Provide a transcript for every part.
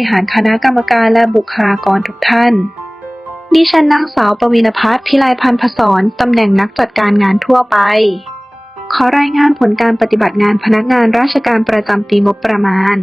ริหารคณะกรรมการและบุคลากรทุกท่าน ดิฉันนางสาวปวีณพัฒน์พิไลพันธ์พศรตำแหน่งนักจัดการงานทั่วไป ขอรายงานผลการปฏิบัติงานพนักงานราชการประจำปีงบประมาณ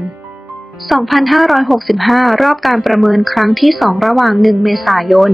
2565 รอบการประเมินครั้งที่ 2 ระหว่าง 1 เมษายน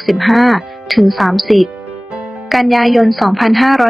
2565 ถึง 30กันยายน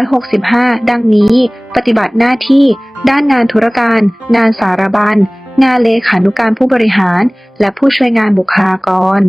2565 ดังนี้ ปฏิบัติหน้าที่ ด้านงานธุรการ งานสารบัญ งานเลขานุการผู้บริหาร และผู้ช่วยงานบุคลากร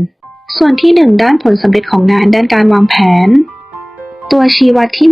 ส่วนที่ 1 ด้านผลสำเร็จของงานด้านการวางแผน ตัวชี้วัดที่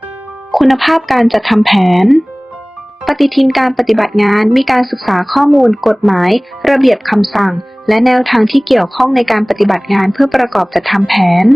1 คุณภาพการจัดทำแผน ปฏิทินการปฏิบัติงานมีการศึกษาข้อมูล กฎหมาย ระเบียบคำสั่ง และแนวทางที่เกี่ยวข้องในการปฏิบัติงานเพื่อประกอบจัดทำแผน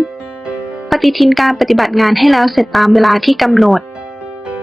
ปฏิทินการปฏิบัติงานให้แล้วเสร็จตามเวลาที่กำหนด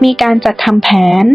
มีการจัดทำแผน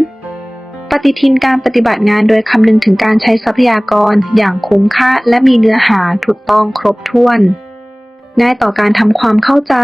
ปฏิทินการปฏิบัติงานโดยคำนึงถึงการใช้ทรัพยากรอย่างคุ้มค่า และมีเนื้อหาถูกต้องครบถ้วน ง่ายต่อการทำความเข้าใจ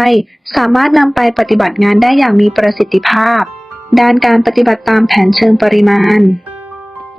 สามารถนำไปปฏิบัติงานได้อย่างมีประสิทธิภาพ ด้านการปฏิบัติตามแผนเชิงปริมาณ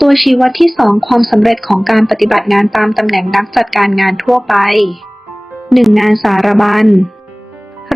ตัวชี้วัดที่ 2 ความสำเร็จของการปฏิบัติงานตามตำแหน่งนักจัดการงานทั่วไป 1. งานสารบัญ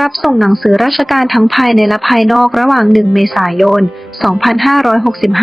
รับส่งหนังสือราชการทั้งภายในและภายนอกระหว่าง 1 เมษายน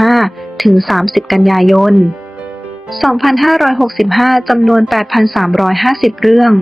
2565 ถึง 30 กันยายน 2565 จำนวน 8,350 เรื่อง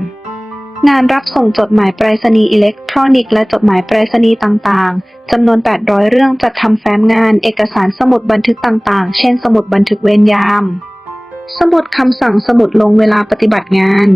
งานรับส่งจดหมายไปรษณีย์อิเล็กทรอนิกส์และจดหมายไปรษณีย์ต่างๆ จำนวน 800 เรื่องจัดทำแฟ้มงานเอกสารสมุดบันทึกต่างๆ เช่น สมุดบันทึกเวรยาม สมุดคำสั่งสมุดลงเวลาปฏิบัติงาน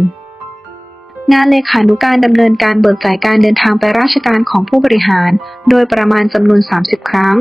งานเลขานุการดำเนินการเบิกจ่ายการเดินทางไปราชการของผู้บริหาร โดยประมาณจำนวน 30 ครั้ง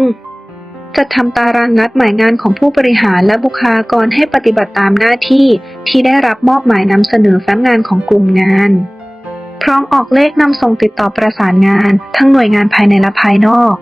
จัดทำตารางนัดหมายงานของผู้บริหารและบุคลากรให้ปฏิบัติตามหน้าที่ที่ได้รับมอบหมายนำเสนอแฟ้มงานของกลุ่มงาน พร้อมออกเลขนำส่งติดต่อประสานงาน ทั้งหน่วยงานภายในและภายนอก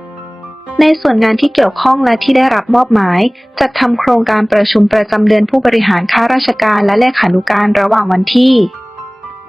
ในส่วนงานที่เกี่ยวข้องและที่ได้รับมอบหมาย จัดทำโครงการประชุมประจำเดือนผู้บริหารข้าราชการและเลขานุการระหว่างวันที่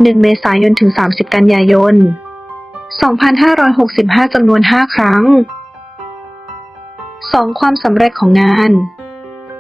1 เมษายนถึง 30 กันยายน 2565 จำนวน 5 ครั้ง 2. ความสำเร็จของงาน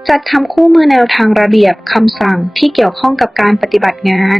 จัดทำคู่มือแนวทางระเบียบคำสั่งที่เกี่ยวข้องกับการปฏิบัติงาน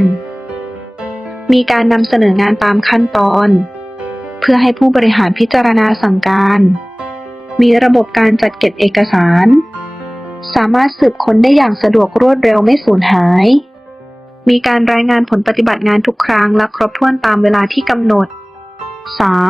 มีการนำเสนองานตามขั้นตอน เพื่อให้ผู้บริหารพิจารณาสั่งการ มีระบบการจัดเก็บเอกสาร สามารถสืบค้นได้อย่างสะดวกรวดเร็วไม่สูญหาย มีการรายงานผลปฏิบัติงานทุกครั้งและครบถ้วนตามเวลาที่กำหนด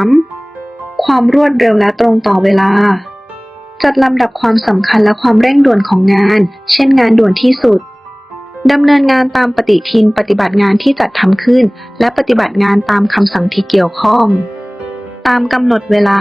3. ความรวดเร็วและตรงต่อเวลา จัดลำดับความสำคัญและความเร่งด่วนของงาน เช่นงานด่วนที่สุดดำเนินงานตามปฏิทินปฏิบัติงานที่จัดทำขึ้น และปฏิบัติงานตามคำสั่งที่เกี่ยวข้อง ตามกำหนดเวลา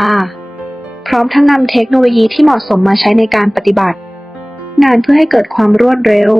พร้อมทั้งนำเทคโนโลยีที่เหมาะสมมาใช้ในการปฏิบัติ งานเพื่อให้เกิดความรวดเร็ว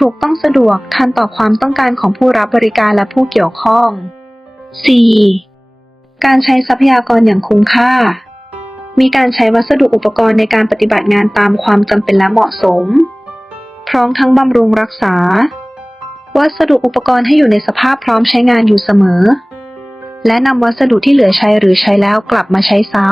ถูกต้องสะดวกทันต่อความต้องการของผู้รับบริการและผู้เกี่ยวข้อง 4. การใช้ทรัพยากรอย่างคุ้มค่า มีการใช้วัสดุอุปกรณ์ในการปฏิบัติงานตามความจำเป็นและเหมาะสม พร้อมทั้งบำรุงรักษา วัสดุอุปกรณ์ให้อยู่ในสภาพพร้อมใช้งานอยู่เสมอ และนำวัสดุที่เหลือใช้หรือใช้แล้วกลับมาใช้ซ้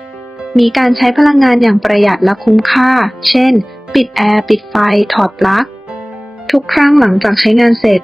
ำ มีการใช้พลังงานอย่างประหยัดและคุ้มค่า เช่น ปิดแอร์ ปิดไฟ ถอดปลั๊ก ทุกครั้งหลังจากใช้งานเสร็จ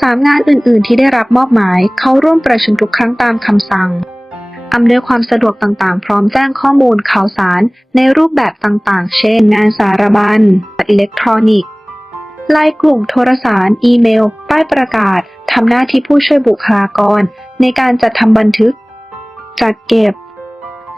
สามงานอื่น ๆ ที่ได้รับมอบหมายเข้าร่วมประชุมทุกครั้งตามคำสั่งอำนวยความสะดวกต่างๆ พร้อมแจ้งข้อมูลข่าวสารในรูปแบบต่างๆ เช่น งานสารบัญอิเล็กทรอนิกส์ไลน์กลุ่มโทรสาร อีเมล ป้ายประกาศ ทำหน้าที่ผู้ช่วยบุคลากร ในการจัดทำบันทึก จัดเก็บ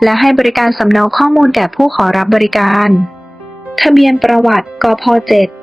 และให้บริการสำเนาข้อมูลแก่ผู้ขอรับบริการ ทะเบียนประวัติ กพ 7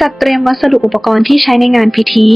จัดเตรียมวัสดุอุปกรณ์ที่ใช้ในงานพิธี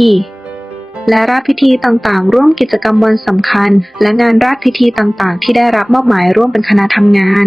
และราชพิธีต่างๆ ร่วมกิจกรรมวันสำคัญ และงานราชพิธีต่างๆ ที่ได้รับมอบหมายร่วมเป็นคณะทำงาน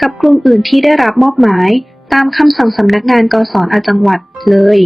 กับกลุ่มอื่นที่ได้รับมอบหมายตามคำสั่งสำนักงานกศนอจังหวัดเลย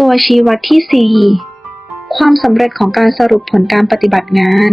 ตัวชี้วัดที่ 4 ความสำเร็จของการสรุปผลการปฏิบัติงาน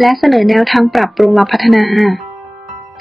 และเสนอแนวทางปรับปรุงและพัฒนา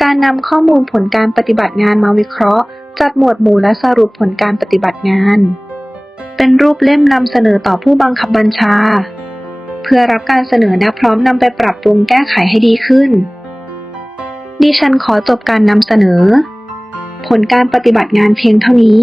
การนำข้อมูลผลการปฏิบัติงานมาวิเคราะห์ จัดหมวดหมู่และสรุปผลการปฏิบัติงาน เป็นรูปเล่มนำเสนอต่อผู้บังคับบัญชา เพื่อรับการเสนอและพร้อมนำไปปรับปรุงแก้ไขให้ดีขึ้น ดิฉันขอจบการนำเสนอ ผลการปฏิบัติงานเพียงเท่านี้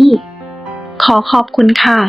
ขอขอบคุณค่ะ